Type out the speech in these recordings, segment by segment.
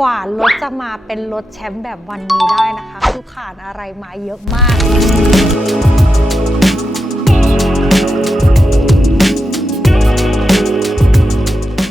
กว่ารถจะมาเป็นรถแชมป์แบบวันนี้ได้นะคะคือผ่านอะไรมาเยอะมาก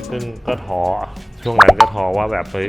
ซึ่งก็ท้อช่วงนั้นก็ท้อว่าแบบเฮ้ย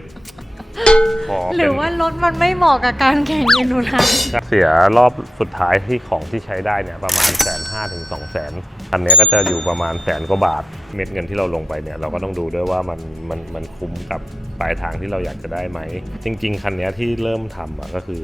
ขอหเป็รืนอว่ารถมันไม่เหมาะกับการแข่งอินดูรันเสียรอบสุดท้ายที่ของที่ใช้ได้เนี่ยประมาณแสนห้าถึงสองแสนอันเนี้ยก็จะอยู่ประมาณแสนกว่าบาทเม็ดเงินที่เราลงไปเนี่ยเราก็ต้องดูด้วยว่ามันมันมันคุ้มกับปลายทางที่เราอยากจะได้ไหม จริง ๆ คันเนี้ยที่เริ่มทำอะก็คือ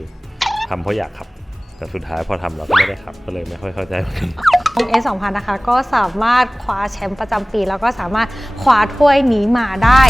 ทำเพราะอยากขับ แต่สุดท้ายพอทำเราก็ไม่ได้ขับก็เลยไม่ค่อยเข้าใจเหมือนกัน ของ S 2 0 0นะคะ ก็สามารถคว้าแชมป์ประจำปี แล้วก็สามารถคว้าถ้วยนี้มาได้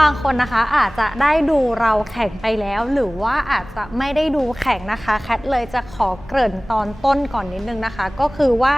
บางคนนะคะอาจจะได้ดูเราแข่งไปแล้ว หรือว่าอาจจะไม่ได้ดูแข่งนะคะ แคทเลยจะขอเกริ่นตอนต้นก่อนนิดนึงนะคะ ก็คือว่า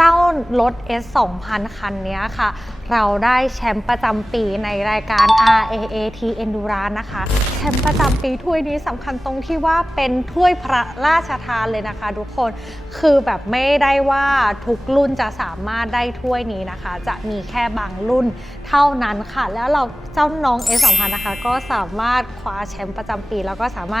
เจ้ารถ S 2000 คันนี้ค่ะ เราได้แชมป์ประจำปีในรายการ RAAT Endurance นะคะ แชมป์ประจำปีถ้วยนี้สำคัญตรงที่ว่าเป็นถ้วยพระราชทานเลยนะคะ ทุกคนคือแบบไม่ได้ว่าทุกรุ่นจะสามารถได้ถ้วยนี้นะคะ จะมีแค่บางรุ่นเท่านั้นค่ะ แล้วเราเจ้าน้อง S 2000นะคะ ก็สามารถคว้าแชมป์ประจำปี แล้วก็สามา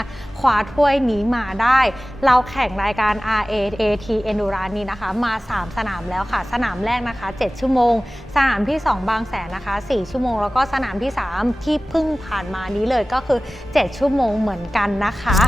รถคว้าถ้วยนี้มาได้ เราแข่งรายการ RAAT Endurance นี้นะคะ มา 3 สนามนามแล้วค่ะ สนามแรกนะคะ 7 ชั่วโมง สนามที่ 2 บางแสนนะคะ 4 ชั่วโมง แล้วก็สนามที่ 3 ที่เพิ่งผ่านมานี้เลยก็คือ 7 ชั่วโมงเหมือนกันนะคะ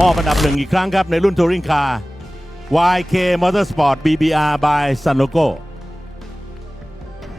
มอบอันดับหนึ่งอีกครั้งครับในรุ่นทัวริงคาร์ YK Motorsport BBR by Sanogo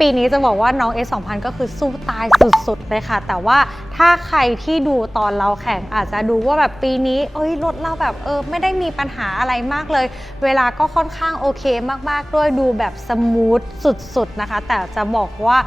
ปีนี้จะบอกว่าน้อง S 2000 ก็คือสู้ตายสุดๆเลยค่ะ แต่ว่าถ้าใครที่ดูตอนเราแข่งอาจจะดูว่าแบบปีนี้ เอ้ยรถเราแบบเออไม่ได้มีปัญหาอะไรมากเลย เวลาก็ค่อนข้างโอเคมากๆ ด้วยดูแบบสมูทสุดๆนะคะ แต่จะบอกว่า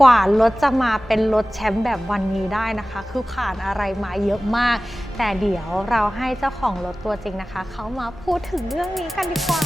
กว่ารถจะมาเป็นรถแชมป์แบบวันนี้ได้นะคะ คือผ่านอะไรมาเยอะมาก แต่เดี๋ยวเราให้เจ้าของรถตัวจริงนะคะ เขามาพูดถึงเรื่องนี้กันดีกว่า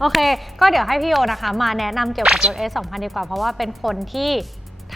โอเค ก็เดี๋ยวให้พี่โยนะคะ มาแนะนำเกี่ยวกับรถ S 2000ดีกว่า เพราะว่าเป็นคนที่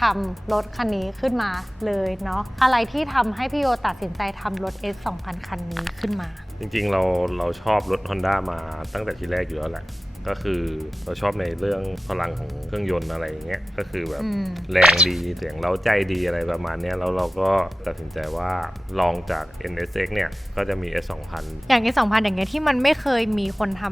ทำรถคันนี้ขึ้นมาเลยเนาะ อะไรที่ทำให้พี่โยตัดสินใจทำรถ S 2000คันนี้ขึ้นมา จริงๆ เราเราชอบรถ Honda มาตั้งแต่ทีแรกอยู่แล้วแหละ ก็คือเราชอบในเรื่องพลังของเครื่องยนต์อะไรอย่างเงี้ยก็คือแบบอืมแรงดีเสียงเล้าใจดีอะไรประมาณเนี้ยแล้วเราก็ตัดสินใจว่าลองจาก NSX เนี่ยก็จะมี S 2000 อย่าง S 2000 อย่างเงี้ยที่มันไม่เคยมีคนท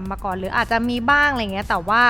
ำมาก่อน หรืออาจจะมีบ้างอะไรเงี้ยแต่ว่า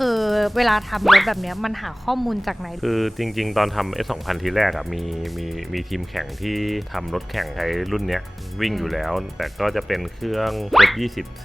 คือเวลาทำรถแบบเนี้ยมันหาข้อมูลจากไหน คือจริง ๆ ตอนทำ S 2000ทีแรกอะมีมีมีทีมแข่งที่ทำรถแข่งใช้รุ่นเนี้ยวิ่งอยู่แล้ว แต่ก็จะเป็นเครื่อง F 2 0 C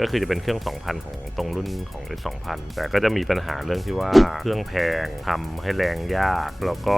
ก็คือจะเป็นเครื่อง 2,000 ของตรงรุ่นของ S 2000แต่ก็จะมีปัญหาเรื่องที่ว่าเครื่องแพงทำให้แรงยากแล้วก็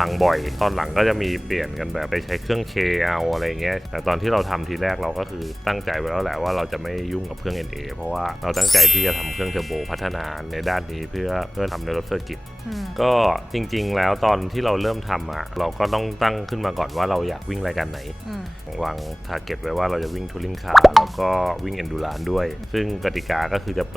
พังบ่อย ตอนหลังก็จะมีเปลี่ยนกันแบบไปใช้เครื่อง K เอาอะไรเงี้ย แต่ตอนที่เราทำทีแรกเราก็คือตั้งใจไว้แล้วแหละว่าเราจะไม่ยุ่งกับเครื่อง NA เพราะว่าเราตั้งใจที่จะทำเครื่องเทอร์โบพัฒนาในด้านนี้เพื่อเพื่อทำในรถเซอร์กิตอืมก็จริง ๆ แล้วตอนที่เราเริ่มทำอะเราก็ต้องตั้งขึ้นมาก่อนว่าเราอยากวิ่งรายการไหนอืมวางทาร์เก็ตไว้ว่าเราจะวิ่งทัวริงคาร์แล้วก็วิ่งเอนดูรานด้วย ซึ่งกติกาก็คือจะเ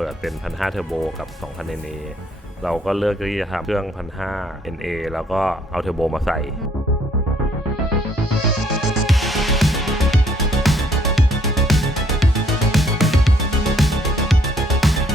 ปิดเป็น1,500เทอร์โบกับ2,000 NA เเราก็เลือกที่จะทำเครื่อง 1,500 NA แล้วก็เอาเทอร์โบมาใส่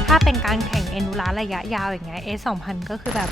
ถ้าเป็นการแข่งเอนูราระยะยาวอย่างเงี้ย S 2000 ก็คือแบบ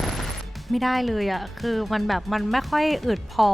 ไม่ได้เลยอะคือมันแบบมันไม่ค่อยอึดพอ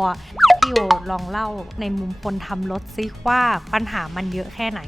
พี่โยลองเล่าในมุมคนทำรถซิว่าปัญหามันเยอะแค่ไหน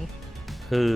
คือ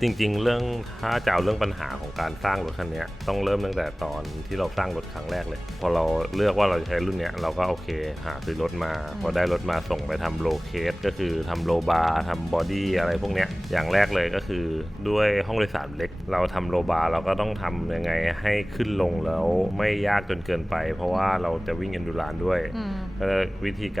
จริงๆ เรื่องถ้าจะเอาเรื่องปัญหาของการสร้างรถคันเนี้ยต้องเริ่มตั้งแต่ตอนที่เราสร้างรถครั้งแรกเลย พอเราเลือกว่าเราจะใช้รุ่นเนี้ยเราก็โอเคหาซื้อรถมา พอได้รถมาส่งไปทำโลเคสก็คือทำโลบาร์ทำบอดี้อะไรพวกเนี้ยอย่างแรกเลยก็คือด้วยห้องโดยสารเล็ก เราทำโลบาร์เราก็ต้องทำยังไงให้ขึ้นลงแล้วไม่ยากจนเกินไป เพราะว่าเราจะวิ่งเอนดูรานด้วยอืมก็วิธีก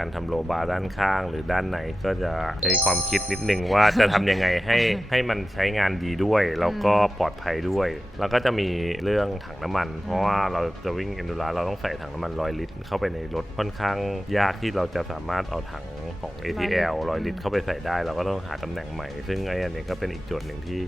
ารทำโลบาร์ด้านข้างหรือด้านในก็จะใช้ความคิดนิดนึงว่าจะทำยังไงให้ให้มันใช้งานดีด้วย แล้วก็ปลอดภัยด้วย แล้วก็จะมีเรื่องถังน้ำมัน เพราะว่าเราจะวิ่ง endurance เราต้องใส่ถังน้ำมันร้อยลิตรเข้าไปในรถค่อนข้างยากที่เราจะสามารถเอาถังของ ATL ร้อยลิตรเข้าไปใส่ได้ เราก็ต้องหาตำแหน่งใหม่ ซึ่งไอ้อันนี้ก็เป็นอีกโจทย์หนึ่งที่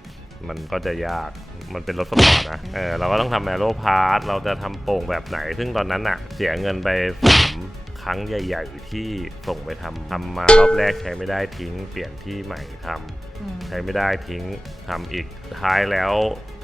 มันก็จะยาก มันเป็นรถสปอร์ตนะ เออเราก็ต้องทำแอโรพาร์ทเราจะทำโป่งแบบไหน ซึ่งตอนนั้นอะเสียเงินไปสาม ครั้งใหญ่ ๆ ที่ส่งไปทำทำมารอบแรกใช้ไม่ได้ทิ้ง เปลี่ยนที่ใหม่ทำอืมใช้ไม่ได้ทิ้งทำอีกท้ายแล้ว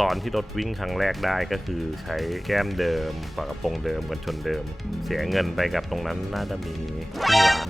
ตอนที่รถวิ่งครั้งแรกได้ก็คือใช้แก้มเดิมฝากระโปรงเดิมกันชนเดิม เสียเงินไปกับตรงนั้นน่าจะมีครึ่งล้าน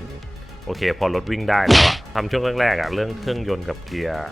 โอเค พอรถวิ่งได้แล้วอะทำช่วงแรกๆอะเรื่องเครื่องยนต์กับเกียร์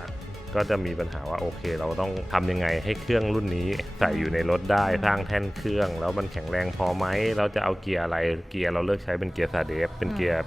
ก็จะมีปัญหาว่าโอเค เราต้องทำยังไงให้เครื่องรุ่นนี้ใส่อยู่ในรถได้สร้างแท่นเครื่อง แล้วมันแข็งแรงพอไหมเราจะเอาเกียร์อะไรเกียร์เราเลือกใช้เป็นเกียร์ซาเดฟเป็นเกียร์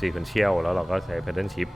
ซีคอนเชียลแล้วเราก็ใช้ p พ d เดิลชิพ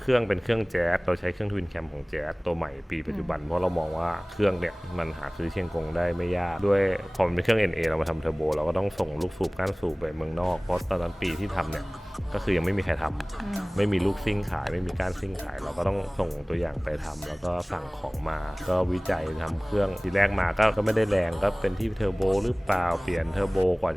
เครื่องเป็นเครื่องแจ๊สเราใช้เครื่องทวินแคมของแจ๊สตัวใหม่ปีปัจจุบัน เพราะเรามองว่าเครื่องเนี่ยมันหาซื้อเชียงกงได้ไม่ยาก ด้วยพอมันเป็นเครื่อง NA เรามาทำเทอร์โบเราก็ต้องส่งลูกสูบก้านสูบไปเมืองนอกเพราะตอนนั้นปีที่ทำเนี่ยก็คือยังไม่มีใครทำไม่มีลูกซิ่งขาย ไม่มีก้านซิ่งขาย เราก็ต้องส่งตัวอย่างไปทำแล้วก็สั่งของมา ก็วิจัยทำเครื่องทีแรกมาก็ก็ไม่ได้แรงก็เป็นที่เทอร์โบหรือเปล่าเปลี่ยนเทอร์โบกว่า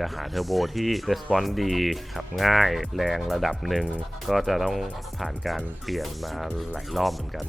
จะหาเทอร์โบที่ r e s p o n ดีขับง่าย แรงระดับหนึ่งก็จะต้องผ่านการเปลี่ยนมาหลายรอบเหมือนกัน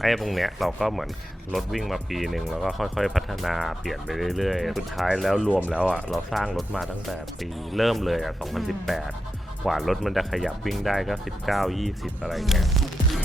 ไอ้ตรงเนี้ยเราก็เหมือนรถวิ่งมาปีหนึ่งแล้วก็ค่อยๆ พัฒนาเปลี่ยนไปเรื่อยๆ สุดท้ายแล้วรวมแล้วอะเราสร้างรถมาตั้งแต่ปีเริ่มเลยอะ2018 กว่ารถมันจะขยับวิ่งได้ก็ 19 20 อะไรเงี้ย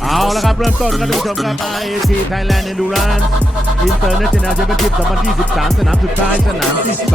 เอาละครับ เริ่มต้นครับท่านผู้ชมครับ IAC Thailand Endurance International Championship 2023 สนามสุดท้ายสนามที่3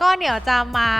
ก็เดี๋ยวจะมา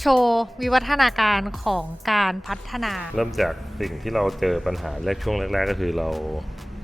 โชว์วิวัฒนาการของการพัฒนา เริ่มจากสิ่งที่เราเจอปัญหาแรกช่วงแรก ๆ ก็คือเรา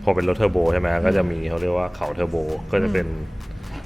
พอเป็นรถเทอร์โบใช่ไหมก็จะมีเขาเรียกว่าเขาเทอร์โบก็จะเป็น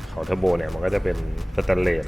เขาเทอร์โบเนี่ยมันก็จะเป็นสแตนเลส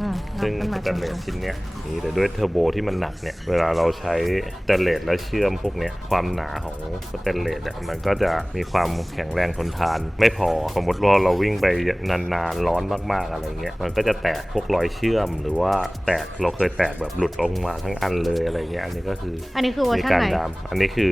อืมซึ่งเอาสขึ้นมาแตนเลสชิ้นเนี้ยนี่แต่ด้วยเทอร์โบที่มันหนักเนี่ย เวลาเราใช้สแตนเลสแล้วเชื่อมพวกเนี้ยความหนาของสแตนเลสเนี่ยมันก็จะมีความแข็งแรงทนทาน ไม่พอสมมติว่าเราวิ่งไปนานๆร้อนมากๆอะไรเงี้ยมันก็จะแตกพวกรอยเชื่อม หรือว่าแตกเราเคยแตกแบบหลุดออกมาทั้งอันเลยอะไรเงี้ยอันนี้ก็คืออันนี้คือเวอร์มีชันการไหนดามอันนี้คือ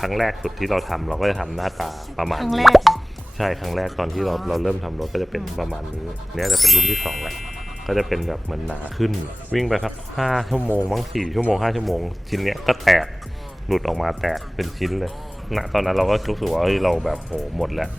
ครั้งแรกสุดที่เราทำเราก็จะทำหน้าตาประมาณครั้งแรนี้กใช่ครั้งแรกตอนที่เราอ๋อเราเริ่มทำรถก็จะเป็นประมาณนี้เนี้ยจะเป็นรุ่นที่สองแหละ ก็จะเป็นแบบเหมือนหนาขึ้น วิ่งไปสักห้าชั่วโมงบ้างสี่ชั่วโมงห้าชั่วโมง ชิ้นเนี้ยก็แตกหลุดออกมาแตกเป็นชิ้นเลยณตอนนั้นเราก็รู้สึกว่าเฮ้ยเราแบบโหหมดแล้ว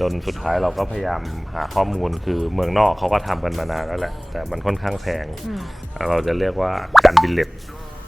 จนสุดท้ายเราก็พยายามหาข้อมูลคือเมืองนอกเขาก็ทำกันมานานแล้วแหละ แต่มันค่อนข้างแพงอืมเราจะเรียกว่าการบิลเลต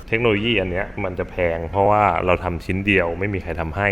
เทคโนโลยีอันเนี้ยมันจะแพง เพราะว่าเราทำชิ้นเดียวไม่มีใครทำให้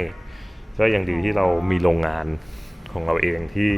ก็ยังดีที่เรามีโรงงานของเราเองที่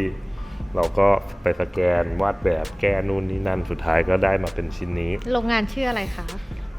เราก็ไปสแกนวาดแบบแก้นู่นนี่นั่นสุดท้ายก็ได้มาเป็นชิ้นนี้ โรงงานชื่ออะไรคะ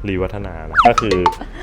รีวัฒนานะก็คือ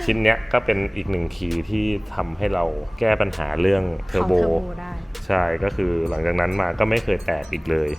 ชิ้นเนี้ยก็เป็นอีกหนึ่งคีย์ที่ทำให้เราแก้ปัญหาเรื่องเทอร์โบ ของ Turbo ได้ ใช่ก็คือหลังจากนั้นมาก็ไม่เคยแตกอีกเลย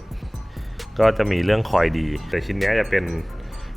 ก็จะมีเรื่องคอยดี แต่ชิ้นเนี้ยจะเป็น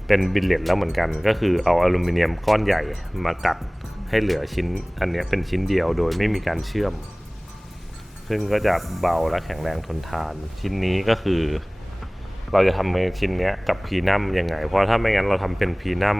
เป็นบิลเลตแล้วเหมือนกัน ก็คือเอาอลูมิเนียมก้อนใหญ่มากัดให้เหลือชิ้นอันเนี้ยเป็นชิ้นเดียวโดยไม่มีการเชื่อม ซึ่งก็จะเบาและแข็งแรงทนทาน ชิ้นนี้ก็คือ เราจะทำชิ้นนี้กับพีนัมยังไง เพราะถ้าไม่งั้นเราทำเป็นพีนัม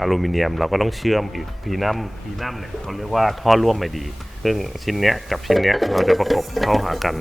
อลูมิเนียม เราก็ต้องเชื่อมอีกพีนัมพีนัมเนี่ยเขาเรียกว่าท่อร่วมไม่ดี ซึ่งชิ้นนี้กับชิ้นนี้เราจะประกบเข้าหากัน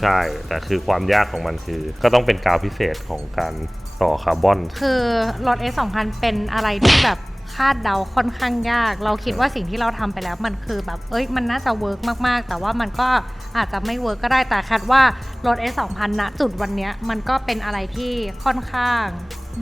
ใช่ แต่คือความยากของมันคือ ก็ต้องเป็นกาวพิเศษของการต่อคาร์บอน คือรถ S 2 0 0เป็นอะไรที่แบบ คาดเดาค่อนข้างยาก เราคิดว่าสิ่งที่เราทำไปแล้วมันคือแบบเอ้ยมันน่าจะเวิร์กมากๆ แต่ว่ามันก็อาจจะไม่เวิร์กก็ได้แต่คาดว่ารถ S 2 0 0ณจุดวันนี้มันก็เป็นอะไรที่ค่อนข้าง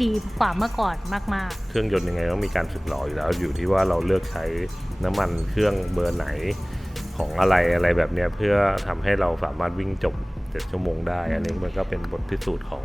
ดีกว่าเมื่อก่อนมากๆ เครื่องยนต์ยังไงต้องมีการฝึกหล่ออยู่แล้ว อยู่ที่ว่าเราเลือกใช้น้ำมันเครื่องเบอร์ไหนของอะไรอะไรแบบเนี้ยเพื่อทำให้เราสามารถวิ่งจบเจ็ดชั่วโมงได้ อันนี้มันก็เป็นบทพิสูจน์ของ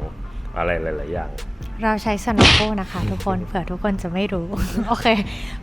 อะไรหลาย ๆ อย่าง เราใช้สโนโ o นะคะทุกคนเผื่อทุกคนจะไม่รู้ โอเค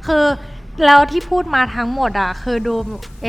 คือแล้วที่พูดมาทั้งหมดอะคือดู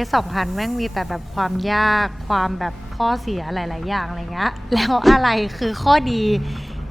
S 2 0 0แม่งมีแต่แบบความยากความแบบข้อเสียหลาย ๆ อย่างอะไรเงี้ยแล้วอะไรคือข้อดี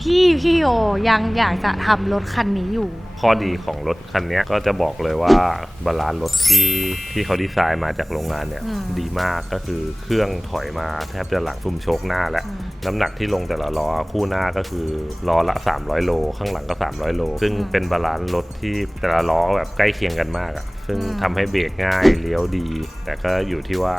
ที่พี่โอยังอยากจะทำรถคันนี้อยู่ ข้อดีของรถคันเนี้ยก็จะบอกเลยว่าบาลานซ์รถที่ที่เขาดีไซน์มาจากโรงงานเนี่ยอืมดีมากก็คือเครื่องถอยมาแทบจะหลังซุมโชคหน้าแล้วอืม น้ำหนักที่ลงแต่ละล้อคู่หน้าก็คือล้อละ 300 โล ข้างหลังก็ 300 โล ซึ่งเป็นบาลานซ์รถที่แต่ละล้อแบบใกล้เคียงกันมากอะซึ่งทำให้เบรกง่ายเลี้ยวดี แต่ก็อยู่ที่ว่า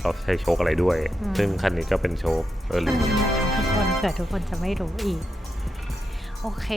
เราใช้โชคอะไรด้วย ซึ่งคันนี้ก็เป็นโชคเออเออนะคะทุกคนเผื่อทุกคนจะไม่รู้อีก โอเค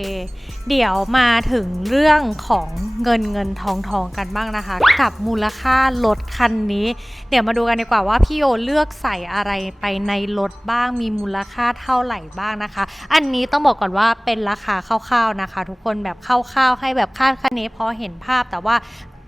เดี๋ยวมาถึงเรื่องของเงินเงินทองทองกันบ้างนะคะ กับมูลค่ารถคันนี้ เดี๋ยวมาดูกันดีกว่าว่าพี่โอเลือกใส่อะไรไปในรถบ้างมีมูลค่าเท่าไหร่บ้างนะคะ อันนี้ต้องบอกก่อนว่าเป็นราคาคร่าวๆนะคะ ทุกคนแบบคร่าวๆ ให้แบบคาดคะเนพอเห็นภาพแต่ว่า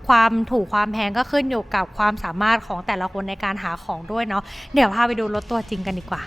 ความถูกความแพงก็ขึ้นอยู่กับความสามารถของแต่ละคนในการหาของด้วยเนาะเดี๋ยวพาไปดูรถตัวจริงกันดีกว่า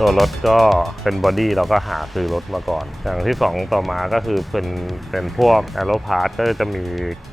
ตัวรถก็เป็นบอดี้เราก็หาซื้อรถมาก่อน อย่างที่ 2 ต่อมาก็คือเป็นเป็นพวกแอโรพาร์ตก็จะมี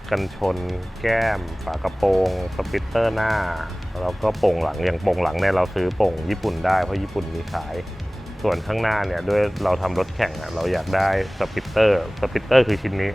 กันชนแก้ม ฝากระโปรงสปิตเตอร์หน้า แล้วก็โป่งหลังอย่างโป่งหลังเนี่ยเราซื้อโป่งญี่ปุ่นได้เพราะญี่ปุ่นมีขาย ส่วนข้างหน้าเนี่ยด้วยเราทำรถแข่งเราอยากได้สปิตเตอร์สปิตเตอร์คือชิ้นนี้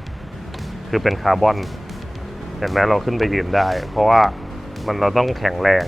คือเป็นคาร์บอนเห็นไหมเราขึ้นไปยืนได้ เพราะว่ามันเราต้องแข็งแรง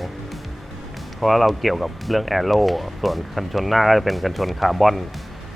เพราะว่าเราเกี่ยวกับเรื่องแอโร่ส่วนกันชนหน้าก็จะเป็นกันชนคาร์บอน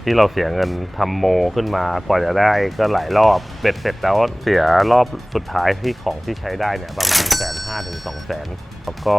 ที่เราเสียเงินทำโมขึ้นมากว่าจะได้ก็หลายรอบเบ็ดเสร็จแล้วเสียรอบสุดท้ายที่ของที่ใช้ได้เนี่ยประมาณแสนห้าถึงสองแสนแล้วก็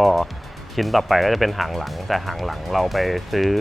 ชิ้นต่อไปก็จะเป็นหางหลัง แต่หางหลังเราไปซื้อ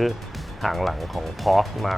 หางหลังของพอสมา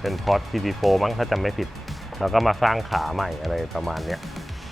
เป็นพอส CP4 มั้งถ้าจำไม่ผิด แล้วก็มาสร้างขาใหม่อะไรประมาณเนี้ย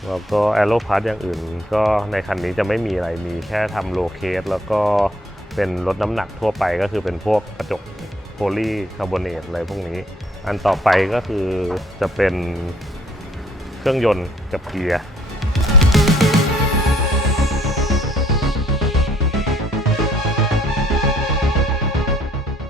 แล้วก็แอโรพาร์ทอย่างอื่น ก็ในคันนี้จะไม่มีอะไรมีแค่ทำโลเคสแล้วก็ เป็นลดน้ำหนักทั่วไปก็คือเป็นพวกกระจกโพลีคาร์บอเนตอะไรพวกนี้ อันต่อไปก็คือจะเป็นเครื่องยนต์กับเกียร์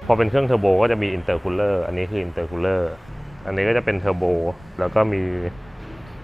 พอเป็นเครื่องเทอร์โบก็จะมีอินเตอร์คูลเลอร์อันนี้คืออินเตอร์คูลเลอร์อันนี้ก็จะเป็นเทอร์โบแล้วก็มี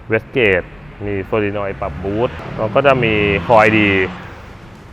เวสเกตมีโซลินอยปรับบูทแล้วก็จะมีคอยดี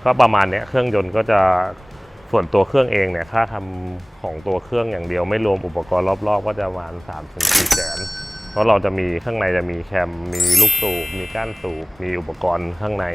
ก็ประมาณเนี้ยเครื่องยนต์ก็จะส่วนตัวเครื่องเองเนี่ยค่าทำของตัวเครื่องอย่างเดียวไม่รวมอุปกรณ์รอบๆ ก็จะประมาณ3ถึง4แสนเพราะเราจะมีข้างในจะมีแคมมีลูกสูบมีก้านสูบมีอุปกรณ์ข้างใน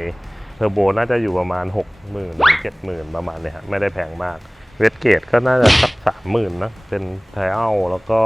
เทอร์โบน่าจะอยู่ประมาณ 6 0,000ื่นถึงเจ็ดหมื่นประมาณเนี้ยฮะไม่ได้แพงมากเวสเกตก็น่าจะสักสามหมื่นนะเป็นไทอัลแล้วก็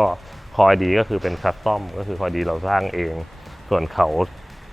คอยดีก็คือเป็นคัสตอมก็คือคอยดีเราสร้างเอง ส่วนเขา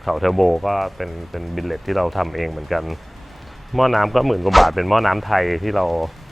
เขาเทอร์โบก็เป็นเป็นบิลเลตที่เราทำเองเหมือนกัน หม้อน้ำก็หมื่นกว่าบาทเป็นหม้อน้ำไทยที่เรา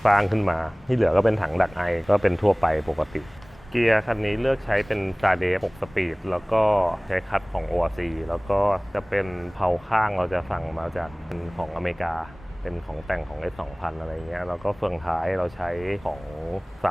สร้างขึ้นมา ที่เหลือก็เป็นถังดักไอก็เป็นทั่วไปปกติ เกียร์คันนี้เลือกใช้เป็นซาเดฟ6สปีด แล้วก็ใช้คัดของ ORC แล้วก็จะเป็นเผาข้างเราจะสั่งมาจากของอเมริกาเป็นของแต่งของ S 2 0 0 0 อะไรเงี้ย แล้วก็เฟืองท้ายเราใช้ของ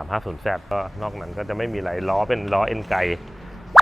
350 z ก็นอกนั้นก็จะไม่มีอะไรล้อเป็นล้อเอ็นไก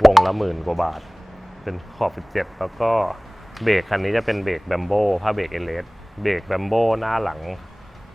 วงละหมื่นกว่าบาท เป็นขอบ 17 แล้วก็เบรกคันนี้จะเป็นเบรกแบมโบผ้าเบรกเอเลส เบรกแบมโบหน้าหลัง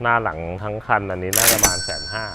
หน้าหลังทั้งคันอันนี้น่าจะประมาณแสนห้า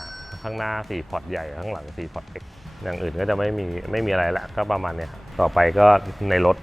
ข้างหน้า4พอร์ตใหญ่ข้างหลัง4พอร์ตเล็กอย่างอื่นก็จะไม่มีไม่มีอะไรละก็ประมาณเนี้ยต่อไปก็ในรถ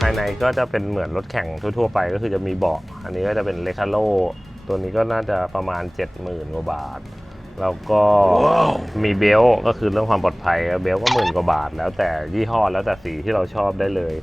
ภายในก็จะเป็นเหมือนรถแข่งทั่วๆไปก็คือจะมีเบาะอันนี้ก็จะเป็นเลคาโลตัวนี้ก็น่าจะประมาณ 70,000กว่าบาท แล้วก็มีเบลต์ก็คือเรื่องความปลอดภัยเบลต์ก็หมื่นกว่าบาท แล้วแต่ยี่ห้อแล้วแต่สีที่เราชอบได้เลย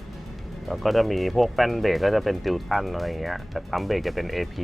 แล้วก็จะมีพวกแป้นเบรกก็จะเป็นติวตันอะไรเงี้ยแต่ปั๊มเบรกจะเป็น AP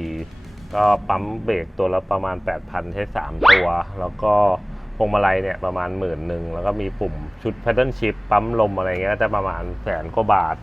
ก็ปั๊มเบรกตัวละประมาณ 8,000ใช้3ตัว แล้วก็พวงมาลัยเนี่ยประมาณหมื่นหนึ่งแล้วก็มีปุ่มชุด paddle shift ปั๊มลมอะไรเงี้ยก็จะประมาณแสนกว่าบาท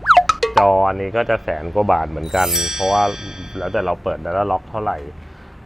จออันนี้ก็จะแสนกว่าบาทเหมือนกัน เพราะว่าแล้วแต่เราเปิดแล้วล็อกเท่าไหร่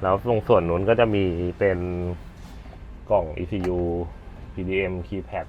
แล้วตรงส่วนนู้นก็จะมีเป็น กล่อง ECU PDM keypad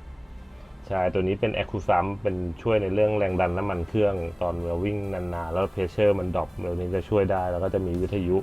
ใช่ ตัวนี้เป็น a c u s u m เป็นช่วยในเรื่องแรงดันน้ำมันเครื่องตอนเราวิ่งนานๆ แล้วเพรสเชอร์มันดรอปตัวนี้จะช่วยได้ แล้วก็จะมีวิทยุ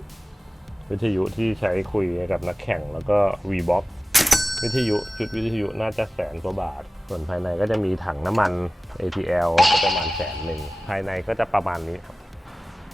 วิทยุที่ใช้คุยกับนักแข่ง แล้วก็ V-Box วิทยุจุดวิทยุน่าจะแสนกว่าบาท ส่วนภายในก็จะมีถังน้ำมัน ATL ก็ประมาณแสนหนึ่ง ภายในก็จะประมาณนี้ครับ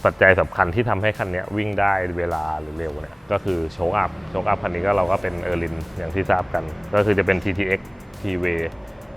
ปัจจัยสำคัญที่ทำให้คันนี้วิ่งได้เวลาหรือเร็วเนี่ยก็คือโชคอัพโชคอัพคันนี้ก็เราก็เป็นเออร์ลินอย่างที่ทราบกัน ก็คือจะเป็น TTX T-Way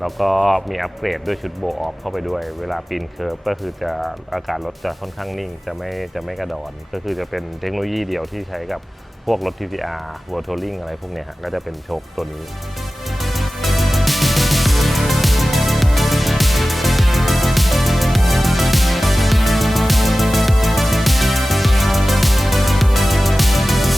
แล้วก็มีอัปเกรดด้วยชุดโบออฟเข้าไปด้วย เวลาปีนเคิร์ฟก็คือจะอากาศรถจะค่อนข้างนิ่ง จะไม่จะไม่กระดอน ก็คือจะเป็นเทคโนโลยีเดียวที่ใช้กับพวกรถ TCR v o r t o l i n g อะไรพวกเนี้ยฮะก็จะเป็นโชคตัวนี้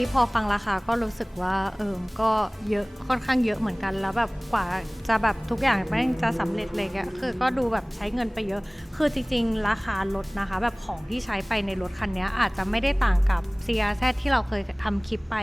กี้พอฟังราคาก็รู้สึกว่าเออก็เยอะค่อนข้างเยอะเหมือนกัน แล้วแบบกว่าจะแบบทุกอย่างแม่งจะสำเร็จเลยอะคือก็ดูแบบใช้เงินไปเยอะ คือจริงๆ ราคารถนะคะ แบบของที่ใช้ไปในรถคันนี้อาจจะไม่ได้ต่างกับ CRZ ที่เราเคยทำคลิปไป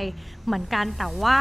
เหมือนกันแต่ว่า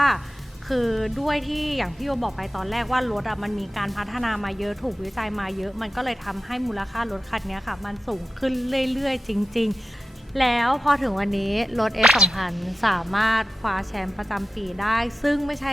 คือด้วยที่อย่างพี่โยบอกไปตอนแรกว่ารถอะมันมีการพัฒนามาเยอะถูกวิจัยมาเยอะ มันก็เลยทำให้มูลค่ารถคันนี้ค่ะ มันสูงขึ้นเรื่อยๆ จริง ๆ แล้วพอถึงวันนี้รถ S 2000 สามารถคว้าแชมป์ประจำปีได้ ซึ่งไม่ใช่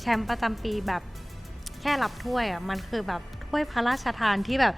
แชมป์ประจำปีแบบแค่รับถ้วยอะมันคือแบบถ้วยพระราชทานที่แบบ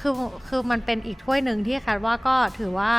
คือคือมันเป็นอีกถ้วยหนึ่งที่คาดว่าก็ถือว่า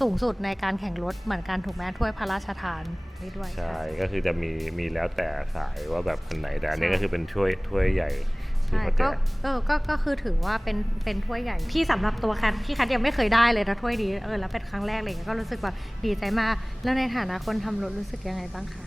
สูงสุดในการแข่งรถเหมือนกันถูกไหมถ้วยพระราชทานนี่ด้วยใช่ ก็คือจะมีมีแล้วแต่สายว่าแบบอันไหนแต่อันนี้ใช่ก็คือเป็นถ้วยถ้วยใหญ่ที่ ใช่เขาแจก็กเออก็ก็คือถือว่าเป็นเป็นถ้วยใหญ่ที่สำหรับตัวคันที่คันยังไม่เคยได้เลยนะถ้วยนี้เออแล้วเป็นครั้งแรกเลยก็รู้สึกแบบดีใจมาก แล้วในฐานะคนทำรถรู้สึกยังไงบ้างคะ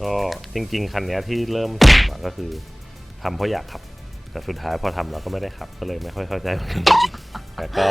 ก็จริง ๆ คันเนี้ยที่เริ่มทำอะก็คือทำเพราะอยากขับ แต่สุดท้ายพอทำเราก็ไม่ได้ขับก็เลยไม่ค่อยเข้าใจเหมือนกันแต่ก็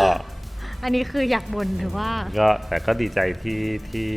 อันนี้คืออยากบ่นหรือว่า ก็แต่ก็ดีใจที่ที่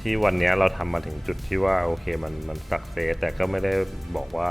ที่วันเนี้ยเราทำมาถึงจุดที่ว่าโอเคมันมันสักเซสแต่ก็ไม่ได้บอกว่า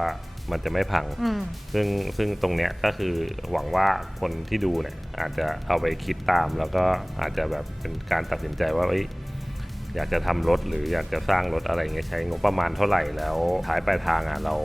มันจะไม่พังอืมซึ่งซึ่งตรงเนี้ยก็คือหวังว่าคนที่ดูเนี่ยอาจจะเอาไปคิดตาม แล้วก็อาจจะแบบเป็นการตัดสินใจว่าเอ้ยอยากจะทำรถหรืออยากจะสร้างรถอะไรเงี้ยใช้งบประมาณเท่าไหร่แล้วท้ายปลายทางอะเรา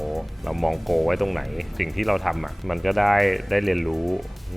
เรามองโกไว้ตรงไหน สิ่งที่เราทำอะมันก็ได้ได้เรียนรู้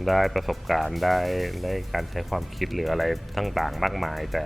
ได้ประสบการณ์ได้ได้การใช้ความคิดหรืออะไรต่างๆ มากมายแต่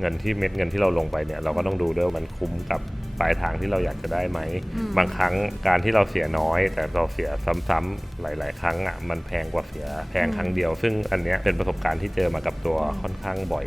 เงินที่เม็ดเงินที่เราลงไปเนี่ยเราก็ต้องดูด้วยว่ามันคุ้มกับปลายทางที่เราอยากจะได้ไหมอืมบางครั้งการที่เราเสียน้อย แต่เราเสียซ้ำๆหลาย ๆ ครั้งอะมันแพงกว่าเสียแพงครั้งเดียว ซึ่งอันเนี้ยเป็นประสบการณ์ที่เจอมากับตัวค่อนข้างบ่อย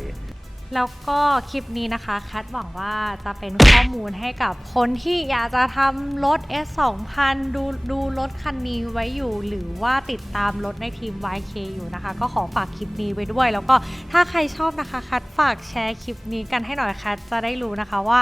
แล้วก็คลิปนี้นะคะแคทหวังว่าจะเป็นข้อมูลให้กับคนที่อยากจะทำรถ S 2000 ดูดูรถคันนี้ไว้อยู่ หรือว่าติดตามรถในทีม YK อยู่นะคะ ก็ขอฝากคลิปนี้ไว้ด้วย แล้วก็ถ้าใครชอบนะคะแคทฝากแชร์คลิปนี้กันให้หน่อยแคทจะได้รู้นะคะว่า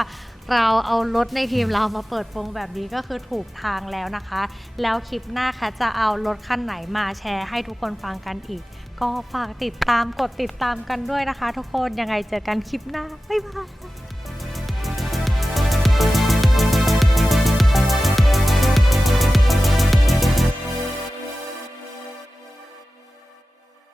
เราเอารถในทีมเรามาเปิดโปงแบบนี้ก็คือถูกทางแล้วนะคะ แล้วคลิปหน้าแคทจะเอารถคันไหนมาแชร์ให้ทุกคนฟังกันอีก ก็ฝากติดตามกดติดตามกันด้วยนะคะ ทุกคนยังไงเจอกันคลิปหน้าบ๊ายบาย